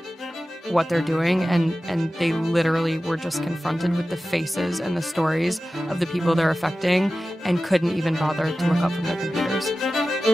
what they're doing and and they literally were just confronted with the faces and the stories of the people they're affecting and couldn't even bother to look up from their computers. The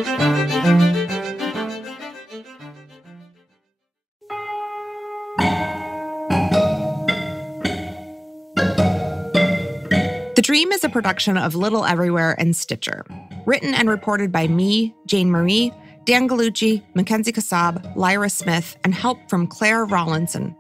Dream is a production of Little Everywhere and Stitcher. Written and reported by me, Jane Marie, Dan Gallucci, Mackenzie Kassab, Lyra Smith, and help from Claire Rawlinson.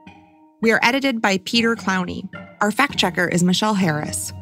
We are edited by Peter Clowney. Our fact checker is Michelle Harris.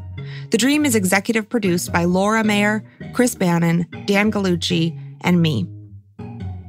The Dream is executive produced by Laura Mayer, Chris Bannon, Dan Gallucci, and me.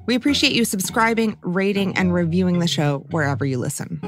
We appreciate you subscribing, rating, and reviewing the show wherever you listen.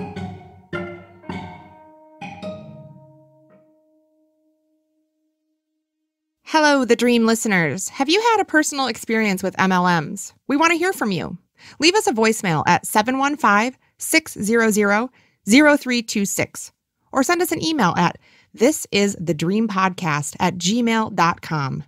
Hello, the Dream listeners. Have you had a personal experience with MLMs? We want to hear from you. Leave us a voicemail at 715 600 0326 or send us an email at this is the dream podcast at gmail.com.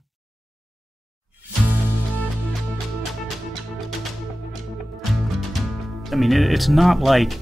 I mean, it's not like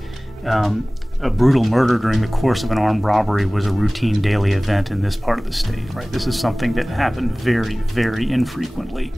um, a brutal murder during the course of an armed robbery was a routine daily event in this part of the state, right? This is something that happened very, very infrequently.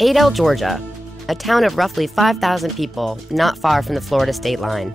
Adel, Georgia, a town of roughly 5,000 people not far from the Florida state line.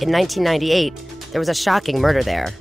In 1998, there was a shocking murder there.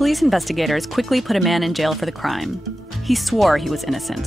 Police investigators quickly put a man in jail for the crime. He swore he was innocent.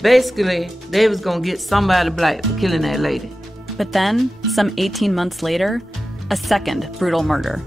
Basically, they was gonna get somebody black for killing that lady. But then, some 18 months later, a second brutal murder.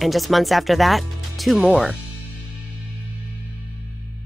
And just months after that, two more.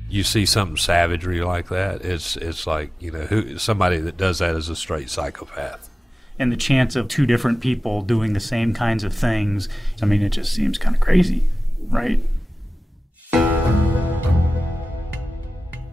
You see something savagery like that, it's it's like, you know, who somebody that does that is a straight psychopath. And the chance of two different people doing the same kinds of things, I mean, it just seems kind of crazy, right?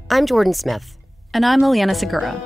I'm Jordan Smith. And I'm Liliana Segura.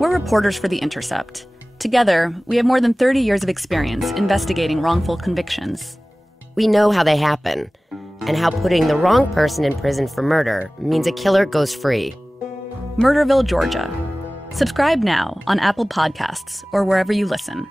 We're reporters for The Intercept. Together, we have more than 30 years of experience investigating wrongful convictions. We know how they happen and how putting the wrong person in prison for murder means a killer goes free. Murderville, Georgia. Subscribe now on Apple Podcasts or wherever you listen.